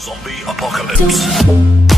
Zombie Apocalypse.